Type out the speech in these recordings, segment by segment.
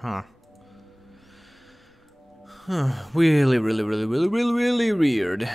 Huh. Huh. Really, really, really, really, really, really weird.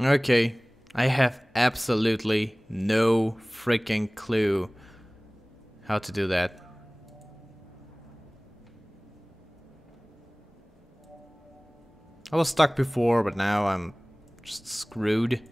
Okay, I have absolutely no freaking clue how to do that. I was stuck before, but now I'm just screwed.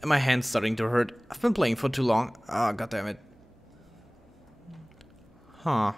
And my hand's starting to hurt. I've been playing for too long. Ah, oh, god damn it. Huh.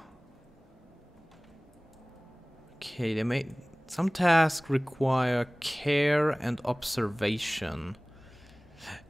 Okay, they made some tasks require care and observation.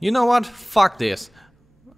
You know what? Fuck this.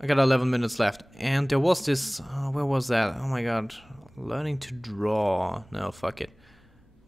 I got 11 minutes left. And there was this... Uh, where was that? Oh my god. Learning to draw. No, fuck it.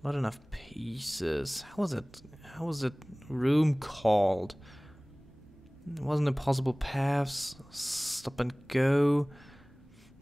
Not enough pieces. How was it? How was it room called? Wasn't impossible paths. Stop and go.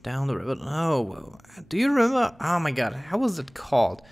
Down the river. No. Do you remember? Oh my god. How was it called?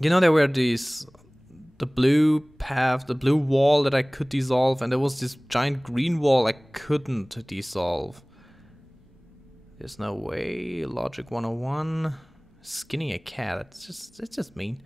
You know there were these the blue path, the blue wall that I could dissolve, and there was this giant green wall I couldn't dissolve. There's no way. Logic 101. Skinning a cat. It's just it's just mean.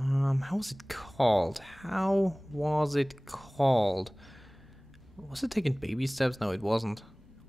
Um, how was it called? How was it called? Was it taking baby steps? No, it wasn't.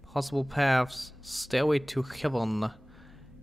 Possible paths. Stairway to heaven.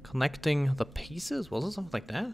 Connecting the pieces? Was it something like that?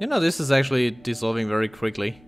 You know, this is actually dissolving very quickly.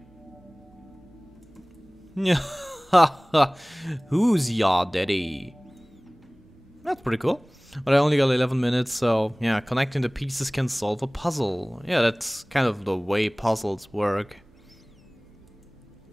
Who's your daddy? That's pretty cool. But I only got 11 minutes, so yeah, connecting the pieces can solve a puzzle. Yeah, that's kind of the way puzzles work.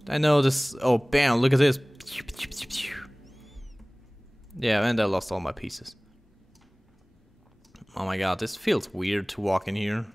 I know this... Oh, bam, look at this. Yeah, and I lost all my pieces. Oh my god, this feels weird to walk in here.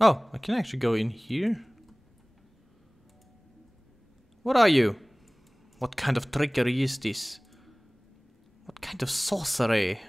Oh, I can actually go in here. What are you? What kind of trickery is this? Kind of sorcery?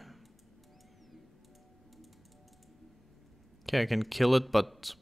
Okay, I can kill it, but...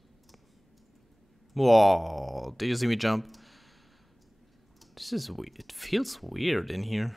Whoa, did you see me jump? This is weird. It feels weird in here.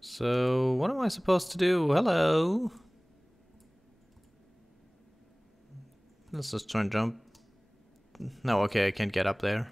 So, what am I supposed to do? Hello? Let's just try and jump. No, okay, I can't get up there.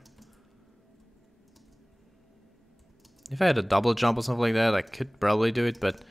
If I had a double jump or something like that, I could probably do it, but...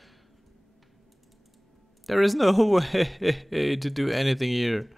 There is no way to do anything here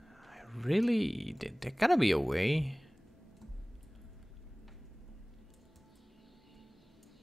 I really... There gotta be a way.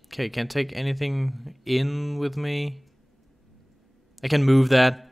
Okay, can't take anything in with me. I can move that.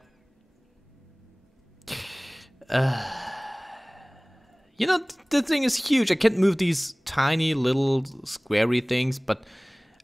Uh, you know, the thing is huge. I can't move these tiny little squarey things, but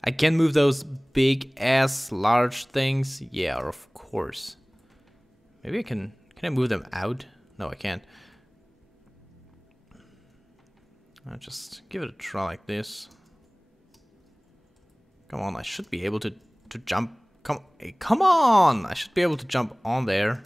I can move those big ass large things. Yeah, of course. Maybe I can... Can I move them out? No, I can't. I'll just give it a try like this. Come on, I should be able to, to jump. Come, eh, come on! I should be able to jump on there.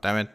Damn it.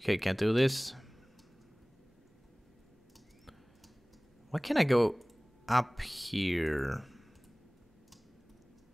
Okay, can't do this. Why can't I go up here?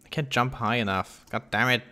I can't jump high enough. God damn it.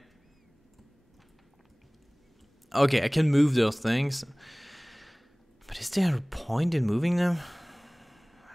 Okay, I can move those things. But is there a point in moving them?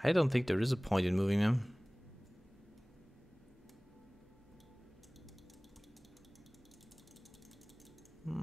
I don't think there is a point in moving them.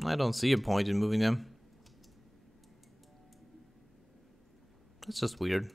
I don't see a point in moving them. That's just weird.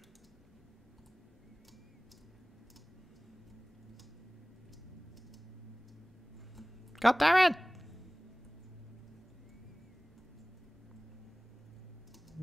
God damn it!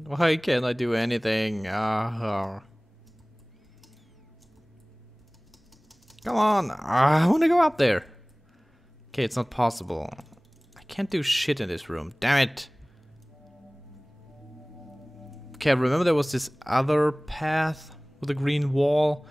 Why can't I do anything? Uh, Come on, uh, I want to go up there. Okay, it's not possible. I can't do shit in this room. Damn it! Okay, remember there was this other path with a green wall?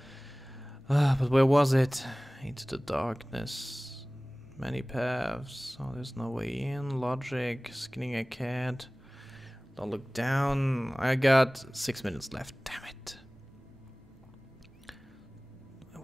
Ah, but where was it? Into the darkness. Many paths. Oh, there's no way in. Logic. Skinning a cat. Don't look down. I got six minutes left. Damn it.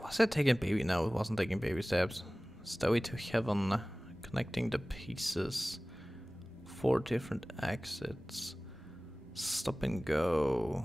Was it taking baby? No, it wasn't taking baby steps. Stairway to heaven. Connecting the pieces. Four different exits. Stop and go.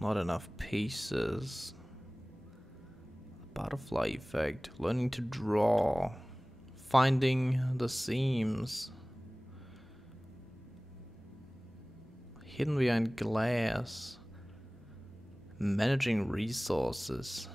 Not enough pieces. Butterfly effect. Learning to draw. Finding the seams. Hidden behind glass. Managing resources.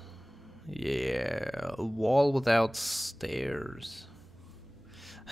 Yeah, a wall without stairs.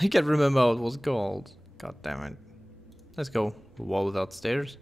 I can't remember how it was called. God damn it. Let's go. Wall without stairs.